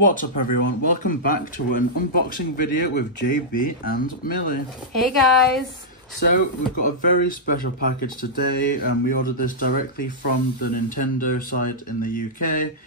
What's up everyone, welcome back to an unboxing video with JayBee and Milly. Hey guys! So, we've got a very special package today and we ordered this directly from the Nintendo site in the UK.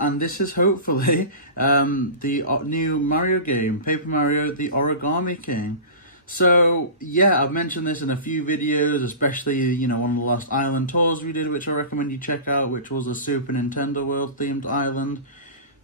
And this is hopefully um, the uh, new Mario game, Paper Mario The Origami King. So, yeah, I've mentioned this in a few videos, especially, you know, one of the last island tours we did, which I recommend you check out, which was a Super Nintendo World themed island.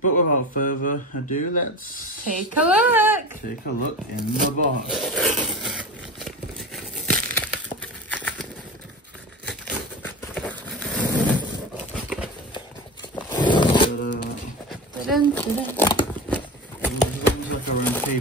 But without further ado, let's take a look. Take a look in the box. Dun, dun, dun.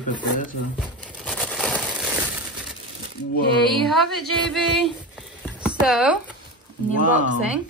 there, so. Here you have it, JayBee. So, in the wow. unboxing,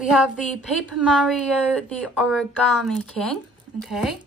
we have the Paper Mario, the Origami King, okay?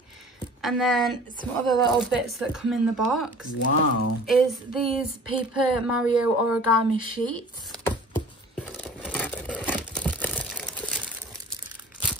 And then some other little bits that come in the box. Wow. Is these Paper Mario origami sheets.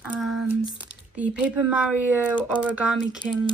And the Paper Mario Origami King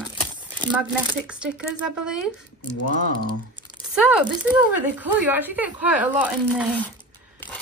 magnetic stickers, I believe. Wow. So, this is all really cool. You actually get quite a lot in the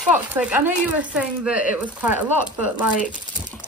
box. Like, I know you were saying that it was quite a lot, but like,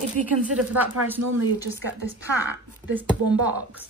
if you consider for that price normally you just get this pack, this one box.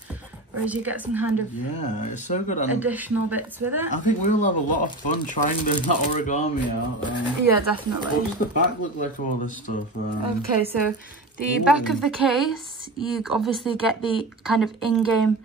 Whereas you get some kind of yeah, it's so good. additional bits with it. I think we'll have a lot of fun trying the origami out. Um, yeah, definitely. What does the back look like for all this stuff? Um, okay, so the ooh. back of the case, you obviously get the kind of in-game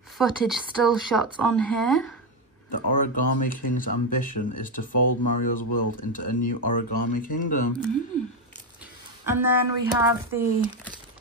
footage still shots on here. The Origami King's ambition is to fold Mario's world into a new origami kingdom. Mm. And then we have the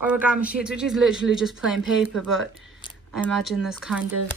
origami sheets, which is literally just plain paper, but I imagine there's kind of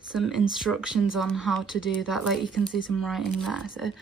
some instructions on how to do that. Like you can see some writing there. So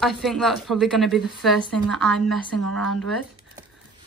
I think that's probably going to be the first thing that I'm messing around with.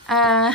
Uh,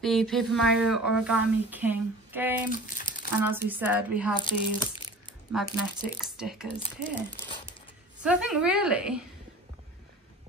the Paper Mario Origami King game. And as we said, we have these magnetic stickers here. So I think really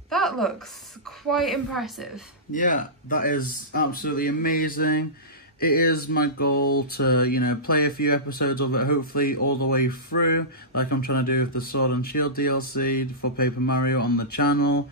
that looks quite impressive. Yeah, that is absolutely amazing. It is my goal to, you know, play a few episodes of it, hopefully all the way through, like I'm trying to do with the Sword and Shield DLC for Paper Mario on the channel.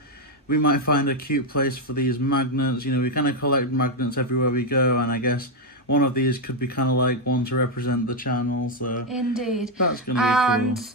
We might find a cute place for these magnets, you know, we kind of collect magnets everywhere we go, and I guess one of these could be kind of like one to represent the channel. So indeed, that's gonna be and cool.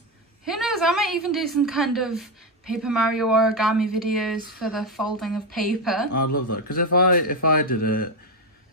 who knows? I might even do some kind of Paper Mario origami videos for the folding of paper. I'd love that because if I if I did it,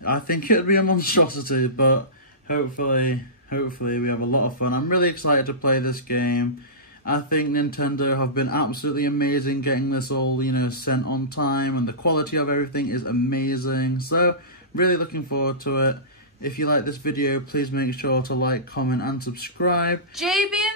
I think it would be a monstrosity. But hopefully, hopefully we have a lot of fun. I'm really excited to play this game. I think Nintendo have been absolutely amazing getting this all, you know, sent on time and the quality of everything is amazing. So, really looking forward to it. If you like this video, please make sure to like, comment and subscribe. JayBee